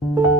you